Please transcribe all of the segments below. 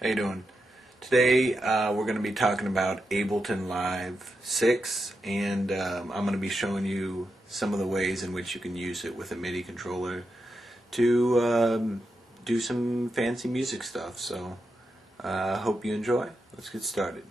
How you doing? Today uh, we're going to be talking about Ableton Live 6 and um, I'm going to be showing you some of the ways in which you can use it with a MIDI controller to um, do some fancy music stuff. So I uh, hope you enjoy. Let's get started.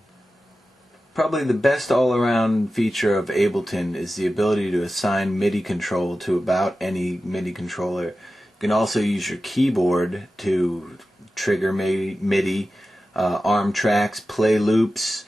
Probably the best all-around feature of Ableton is the ability to assign MIDI control to about any MIDI controller. You can also use your keyboard to trigger MIDI uh, arm tracks, play loops,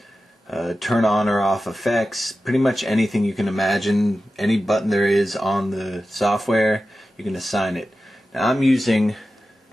uh, turn on or off effects, pretty much anything you can imagine, any button there is on the software, you can assign it. Now I'm using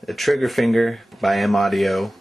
a trigger finger by M Audio.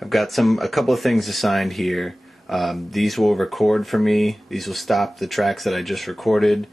I've got some a couple of things assigned here. Um, these will record for me. These will stop the tracks that I just recorded.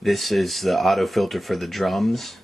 This is the auto filter for the drums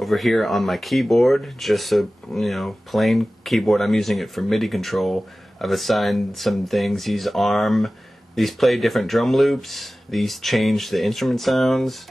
over here on my keyboard, just a you know plain keyboard. I'm using it for MIDI control. I've assigned some things. These arm, these play different drum loops. These change the instrument sounds.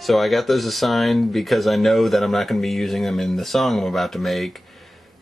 So I got those assigned because I know that I'm not going to be using them in the song I'm about to make,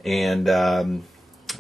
and um,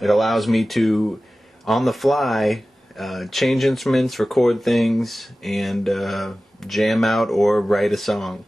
it allows me to on the fly, uh, change instruments, record things, and uh, jam out or write a song.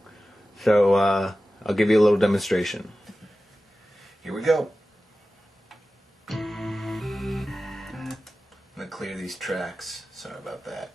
So uh, I'll give you a little demonstration. Here we go. I'm going to clear these tracks. Sorry about that.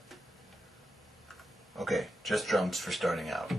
Okay, just drums for starting out.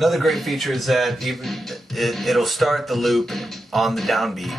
Another great feature is that even it, it'll start the loop on the downbeat.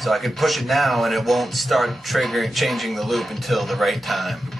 So I can push it now and it won't start triggering changing the loop until the right time.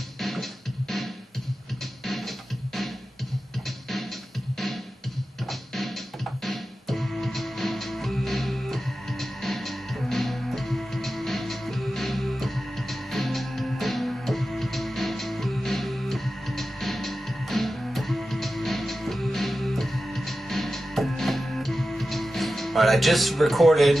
Alright, I just recorded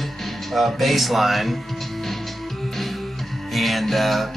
uh, bass line and uh,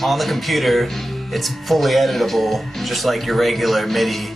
on the computer it's fully editable just like your regular MIDI.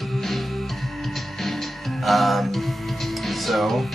Um, so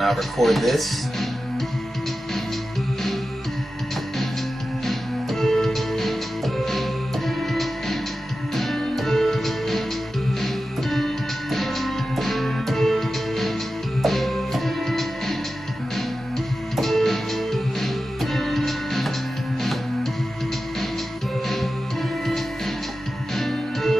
now record this.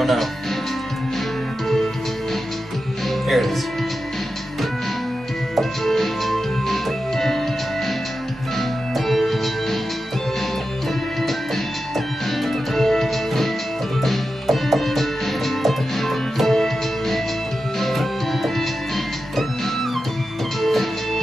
Oh no. Here it is.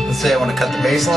Let's say I want to cut the bass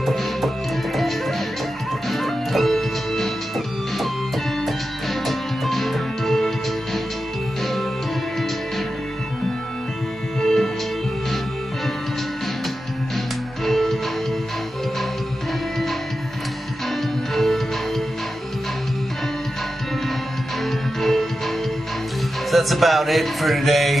That's about it for today.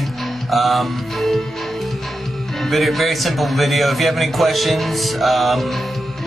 Um, video, very simple video. If you have any questions um,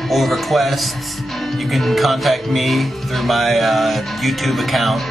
or requests, you can contact me through my uh, YouTube account.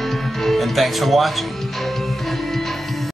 And thanks for watching.